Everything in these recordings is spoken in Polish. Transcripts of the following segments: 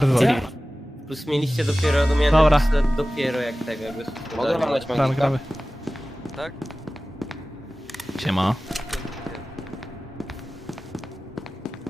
Bardzo Gdzie? dobrze. Plus mieliście dopiero, no miałem Dobra. napisane dopiero jak tego, jakby Mogę walnąć Gramy, magika? gramy. Tak? Siema.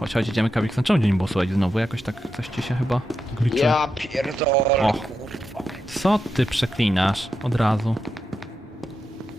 Chodź, chodź, idziemy Kawikson. Czemu nie było słuchać znowu? Jakoś tak coś ci się chyba gliczy. Ja pierdolę, O. kurwa. Co ty przeklinasz od razu?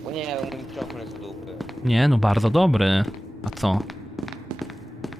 O nie, mój mikrofon jest w dupy. Nie, no bardzo dobry. A co?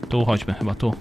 Tu chodźmy, chyba tu.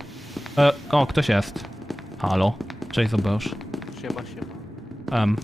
E, o, ktoś jest. Halo. Cześć, Zobeusz. Siema, siema. Um.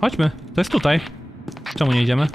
Chodźmy, to jest tutaj. Czemu nie idziemy?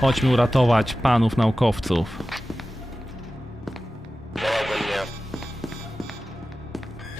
Chodźmy uratować panów naukowców.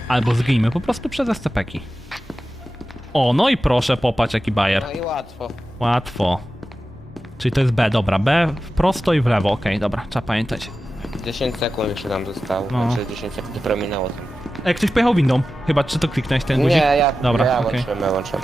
Albo zgnijmy po prostu przez SCP-ki. O, no i proszę, popatrz jaki bajer. No i łatwo. Łatwo. Czyli to jest B, dobra, B w prosto i w lewo, okej, dobra, trzeba pamiętać. 10 sekund jeszcze nam zostało. No. Znaczy 10 sekund dopiero minęło. Ej, ktoś pojechał windą. Chyba, czy to kliknąłeś ten Nie, guzik? ja, Dobra, ja okej. łączyłem, ja łączyłem.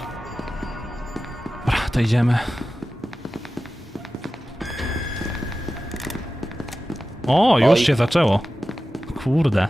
Dobra, to idziemy. O, już Oj. się zaczęło. Kurde.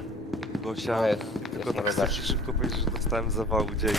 Gosia, No jest, tylko jest tak ci szybko powiedzieć, że dostałem zawału, dzięki.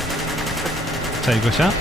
Cześć Gosia.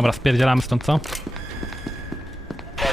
Dobra, spierdzielamy stąd, co? Chodź,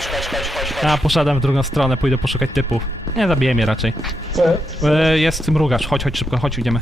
chodź, chodź, chodź, chodź. A, poszedłem w drugą stronę, pójdę poszukać typów. Nie, zabiję mnie raczej. Co? E, jest mrugacz, chodź, chodź szybko, chodź, idziemy.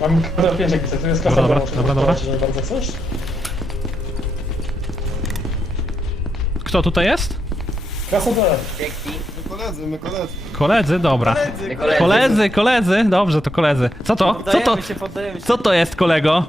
Mam kasa 5 jak tu jest kasa Dobra, dobra, dobra, dobra. zobaczyć, że bardzo chcesz? Kto tutaj jest? Kasa D. Dzięki. Koledzy, my koledzy. Koledzy, dobra. Koledzy. Koledzy, koledzy, dobrze, to koledzy. Co to? Co to? Co to jest, kolego?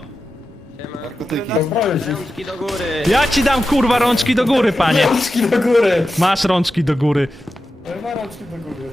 Narkotyki. Rozbroję ci. Rączki do góry. Ja ci dam kurwa rączki do góry, panie. Rączki do góry. Masz rączki do góry. Ma rączki do góry.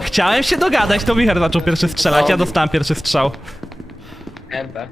Chciałem się dogadać, to Wicher zaczął pierwszy strzelać, ja dostałem pierwszy strzał. MP.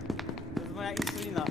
To jest moja insulina.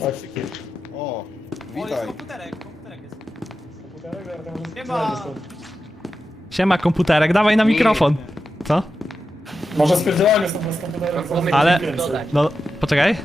O, O, jest witaj. komputerek, komputerek jest. Komputerek, ale tam może Chyba-. Siema komputerek, dawaj na mikrofon. Co? Może spierdzielamy stąd bez komputerek. No, co Ale-. No, poczekaj.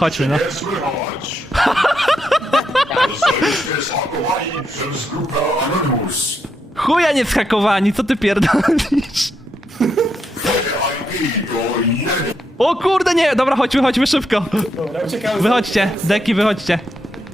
Chodźmy, no. Chuja nie zhakowani, co ty pierdolisz? O kurde nie, dobra chodźmy, chodźmy szybko. Dobra, uciekamy. Wychodźcie, deki wychodźcie.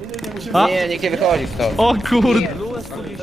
Nie, nie, nie. A? Nie, nikt nie wychodzi stąd. O kurde.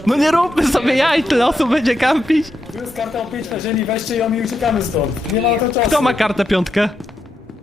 No nie róbmy sobie jaj, tyle osób będzie kampić. Tu jest karta o 5 na ziemi, weźcie ją i uciekamy stąd. Nie ma na to czasu. Kto ma kartę piątkę?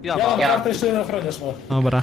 Ja mam Ja. kartę, jeszcze jeden ochroniarz ma. Dobra.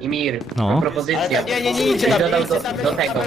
Imir, No. mam propozycję. Nie, nie, nie idźcie tam, nie Dodam idźcie do, tam, do tego.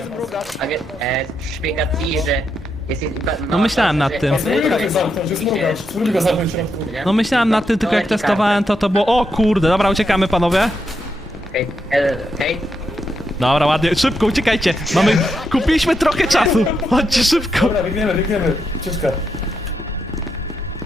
A wie, e, szpiega ci, że jest... No myślałem nad tym. Spróbuj go zamknąć, jest mrugacz. Spróbuj go zamknąć w środku. No myślałem nad tym, tylko jak testowałem to to było... O kurde, dobra uciekamy panowie. Hej, e, hej. Dobra, ładnie, szybko uciekajcie. Mamy... Kupiliśmy trochę czasu. Chodźcie szybko. Dobra, biegniemy, biegniemy. Ucieczka.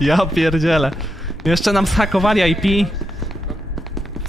Ja pierdzielę. Jeszcze nam zhakowali IP.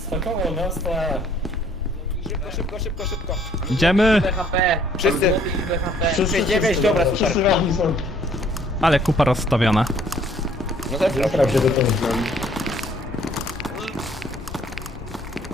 Spakował nas, tak. Szybko, szybko, szybko, szybko. Idziemy. BHP. Wszyscy. BHP. Wszyscy dziewięć, dobra, super. Wszyscy razem są. Ale kupa rozstawiona. No to jest Sprawdź się do tego.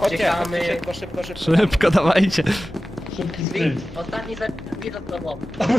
Chodźcie, Czekamy. szybko, szybko, szybko. Szybko, dawajcie. Szybki sprint. Ostatni zabij za tobą. A bo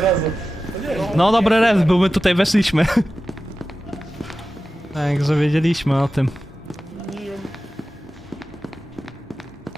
razu. To nie, No dobry res, był, my tutaj weszliśmy. Także wiedzieliśmy o tym.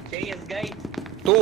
Gdzie jest gate? Tu.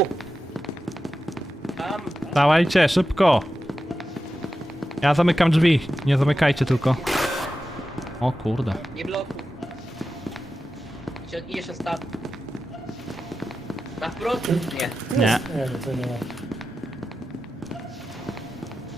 Tam. Dawajcie, szybko. Ja zamykam drzwi, nie zamykajcie tylko. O kurde. Nie blokuj. Idź- Idziesz ostatni. Na wprost? Nie. Nie. Nie, nie, to nie ma.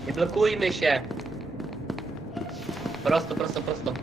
Nie blokujmy się. Prosto, prosto, prosto.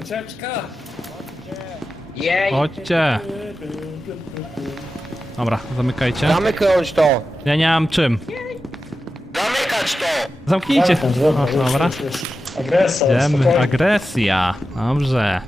Ucieczka! Jej. Chodźcie. Dobra, zamykajcie. Zamyknąć to. Ja nie mam czym. Zamykać to. Zamknijcie. O, już, dobra. Agresor, Idziemy. spokojnie. Agresja. Dobrze.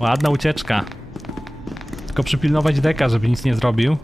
Ładna ucieczka. Tylko przypilnować deka, żeby nic nie zrobił.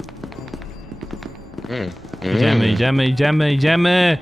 Mm. Idziemy, idziemy, idziemy, idziemy.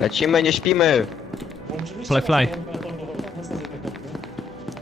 Lecimy, nie śpimy. Fly, fly.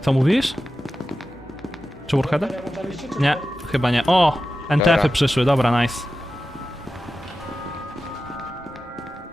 Co mówisz? Czy Warheada? Nie, chyba nie. O! NTF-y Dobra. przyszły, dobra, nice.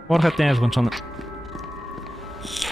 Warhead nie jest włączony.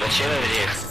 Lecimy w nich.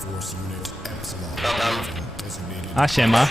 A siema.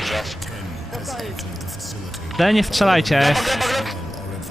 Że. Nie strzelajcie.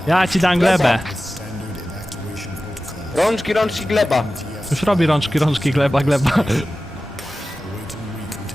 Ja ci dam glebę. Rączki, rączki gleba. Już robi rączki, rączki, gleba, gleba.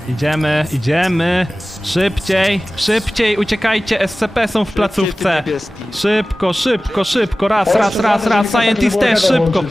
Idziemy, idziemy. Szybciej, szybciej, uciekajcie, SCP są w placówce. Szybko, szybko, szybko, raz, raz, raz, raz, scientist też, szybko.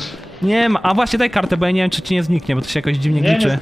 Nie ma, a właśnie daj kartę, bo ja nie wiem czy ci nie zniknie, bo to się jakoś dziwnie Nie, nie, liczy.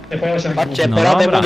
Patrzcie, No paradę dobra.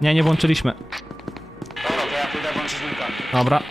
Nie? Nie, włączyliśmy. Dobra, to ja pójdę włączyć łuka. Dobra,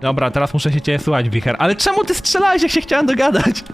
dobra, teraz muszę się ciebie słuchać, Wicher. Ale czemu ty strzelałeś, jak się chciałem dogadać?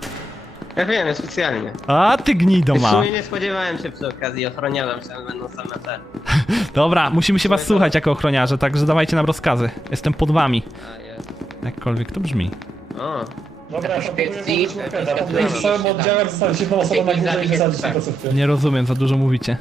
Ja wiem, specjalnie. A ty gnido W ma. sumie nie spodziewałem się przy okazji, ochroniałem się, będą same te. Dobra, musimy się was słuchać jako ochroniarze, także dawajcie nam rozkazy. Jestem pod wami. A, jest. Jakkolwiek to brzmi. O, Dobra, szpiegzi, Próbuję z całym szpiegzi, oddziałem zostawić jedną osobę na górze i wysadzić. Nie rozumiem, za dużo mówicie.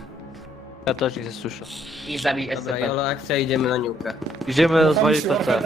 Ja też nie słyszę. I zabij dobra, SCP. Jolo akcja, idziemy na niukę. Idziemy rozwalić PC.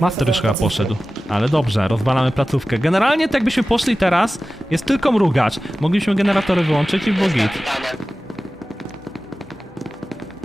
Master już chyba poszedł. Ale dobrze, rozwalamy placówkę. Generalnie tak jakbyśmy poszli teraz, jest tylko mrugacz. Mogliśmy generatory wyłączyć i było git.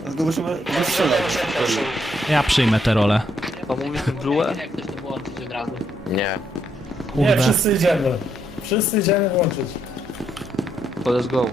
Tylko musimy wystrzelać. Ja przyjmę tę rolę. A mówisz ten Blue? Jak ktoś to wyłączyć od razu. Nie. Nie, Kurde. wszyscy idziemy. Wszyscy idziemy włączyć. To let's go.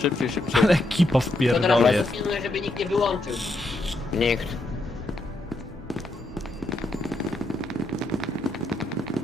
Szybciej, szybciej. Ale ekipa To wpierdolę teraz jest. pilnuję, żeby nikt nie wyłączył. Nikt.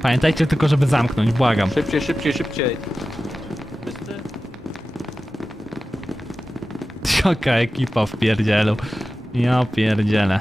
Pamiętajcie tylko, żeby zamknąć, błagam. Szybciej, szybciej, szybciej. Wszyscy? Jaka ekipa w pierdzielu. Ja pierdzielę.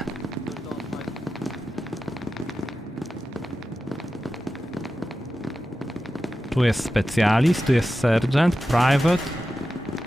Tu jest specjalist, tu jest sergeant, private.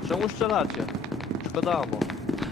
Czemu strzelacie? Szkoda ammo.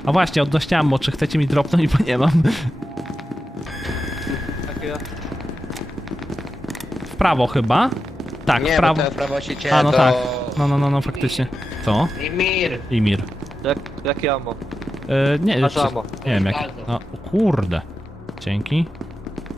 A właśnie, odnośnie ammo, czy chcecie mi dropnąć, bo nie mam. Takie... W prawo chyba? Tak, Nie, w prawo. bo to w prawo się cię A no do... tak. No, no, no, no, faktycznie. Co? I mir. Imir. Jak, jakie ammo? Yy, nie, Masz czy, ammo. nie wiem jak. No, kurde. Dzięki.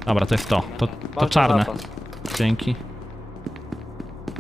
Dobra, to jest to. To, to Masz czarne. Dzięki.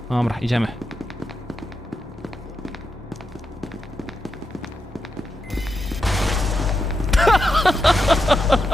Dobra, idziemy.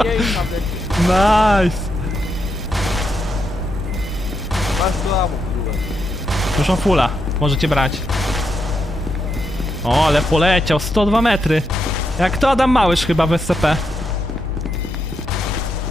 Jej. Nice! Masz tu ammo, Blue. Już mam fula. Możecie brać. O, ale poleciał. 102 metry. Jak to Adam Małysz chyba w SCP.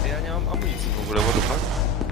Ja nie mam amunicji w ogóle, what the fuck?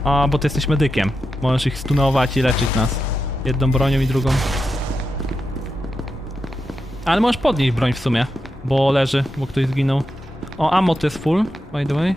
A, bo ty jesteś medykiem. Możesz ich stunować i leczyć nas. Jedną bronią i drugą. Ale możesz podnieść broń w sumie, bo leży, bo ktoś zginął. O, ammo to jest full, by the way.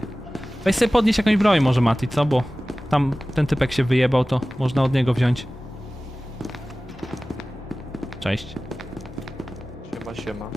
Weź sobie podnieść jakąś broń może, Mati, co? Bo tam ten typek się wyjebał, to można od niego wziąć. Cześć. Siema, siema.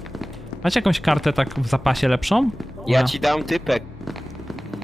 Macie jakąś kartę tak w zapasie lepszą? Ja ci dam typek.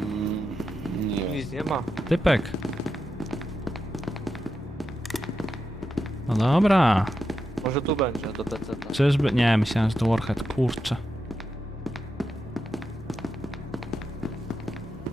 Mm, Nie. Nic nie ma. Typek. No dobra. Może tu będzie, do TC. Czyżby? Nie, myślałem, że to Warhead. Kurczę.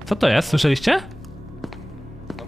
Co to jest? Słyszeliście?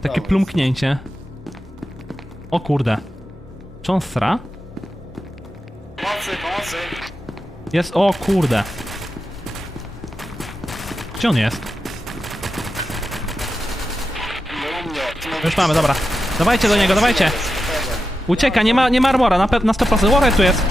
Takie plumknięcie. O kurde. On sra? Pomocy, pomocy! Jest, o kurde. Gdzie on jest? No u mnie. Ty Już mamy, dobra. Dawajcie do niego, dawajcie. Ucieka, nie ma, nie ma armora, na, pe- na 100%. Warhead tu jest.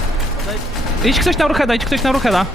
Idź ktoś na Warheada, idź ktoś na Warheada.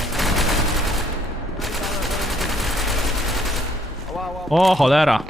O, cholera.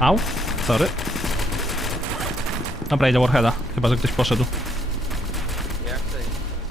Au, sorry. Dobra, idę Warheada, chyba że ktoś poszedł.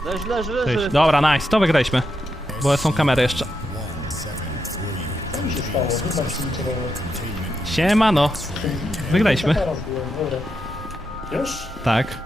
Leż, leż, Cześć. leży. Dobra, nice, to wygraliśmy. Bo są kamery jeszcze. Się stało? Siemano. Wygraliśmy. Teraz byłem, dobra. Już? Tak.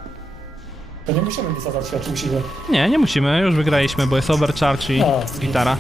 To nie musimy wysadzać się, czy musimy? Nie, nie musimy, już wygraliśmy, bo jest overcharge i A, gitara.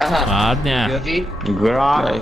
Aha. Ładnie. Jogi? Gra, Nice.